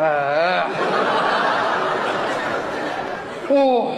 哎，哦。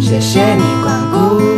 谢谢你光顾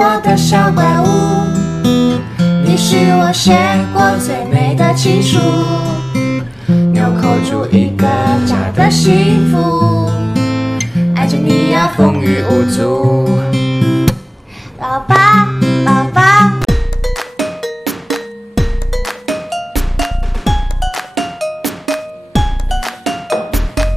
我的小怪物，你是我写过最美的情书，纽扣住一个家的幸福，风雨无阻。老爸，老爸。